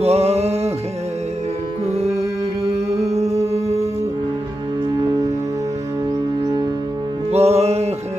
ਵਾਹਿਗੁਰੂ ਵਾਹਿਗੁਰੂ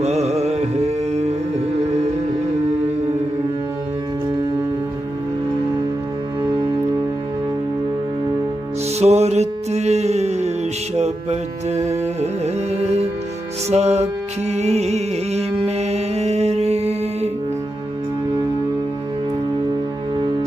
ਵਾਹਿਗੁਰੂ ਸੁਰਤ ਸਖੀ ਮੇਰੀ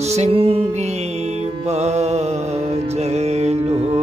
ਸਿੰਘੀ ਬਾਜੈ ਲੋਕ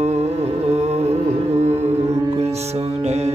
ਸੁਨੇ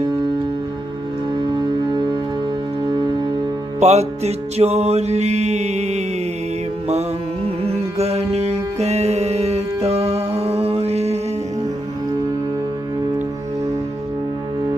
ਪਤ ਚੋਲੀ ਮੰਗਨ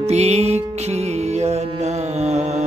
Be Kiana.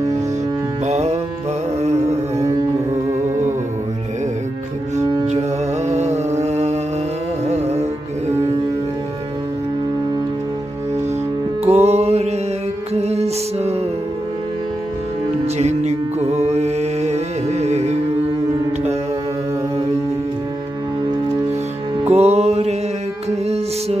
ਗੋਰਖ ਸੋ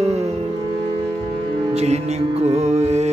ਜਿਨ ਕੋਏ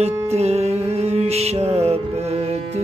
ਸੁਰਤ ਸ਼ਬਦ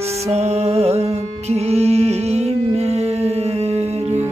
ਸਾਖੀ ਮੇਰੀ।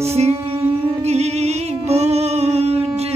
ਸਿੰਘੀ ਬਾਜ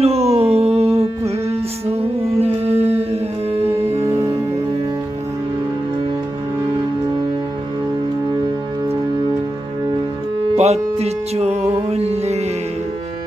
ਲੋਕ ਸੁਣੇ। ਪਤ ਚੋਲੇ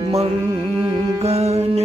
ਮੰਗਨ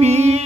be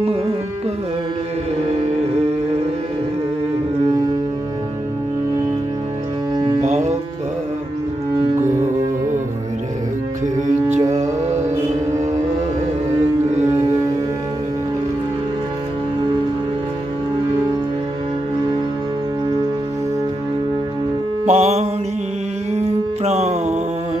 ਪਾਣੀ ਪ੍ਰਾਣ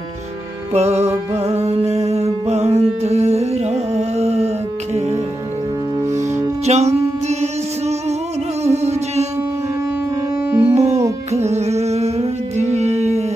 ਪਵਨ ਬੰਦ ਰੱਖੇ। ਚੰਦ ਸੂਰਜ ਮੁਖ ਦੀਏ।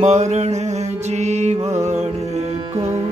ਮਰਨ ਜੀਵਨ ਕੋ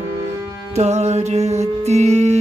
ਤਰਤੀ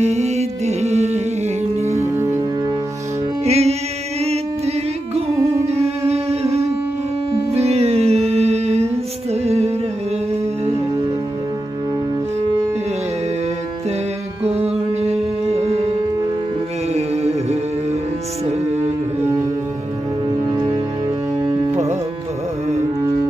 ਵਿਸਤਰੇ ਬਾਬਾ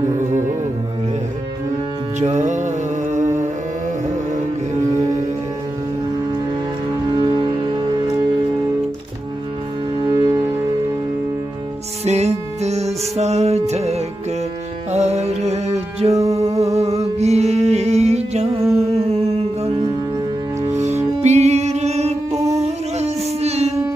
ਗੋਰੇ ਜਾਗੇ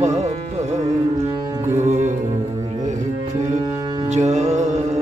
ਬਾਬਾ ਗੋਰਖ ਜਾਗੇ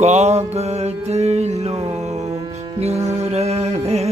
ਕਾਗਦ ਲੋ ਨਿਰਹਿ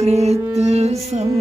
ਕ੍ਰਿਤ ਸਮ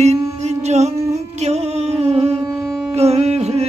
ਤਿੰਨ ਜਮ ਕਿਆ ਕਹੇ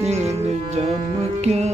ਤਿੰਨ ਜਮ ਕਿਆ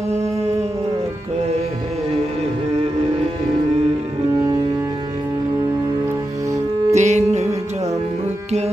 ਕਹੇ ਤਿੰਨ ਜਮ ਕਿਆ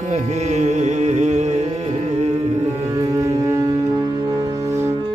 ਕਹੇ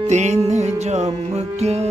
ਤਿੰਨ ਜਮ ਕਿਆ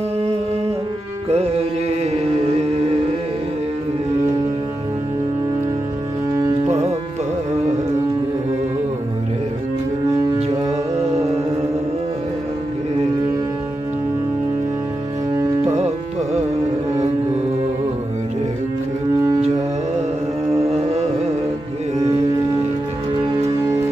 ਕਰੇ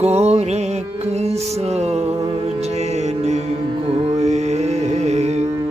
गोरख सोजन गोए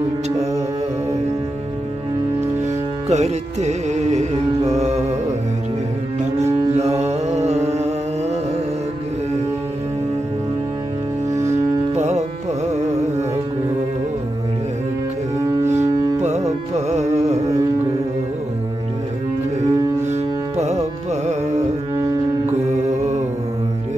उठाए करते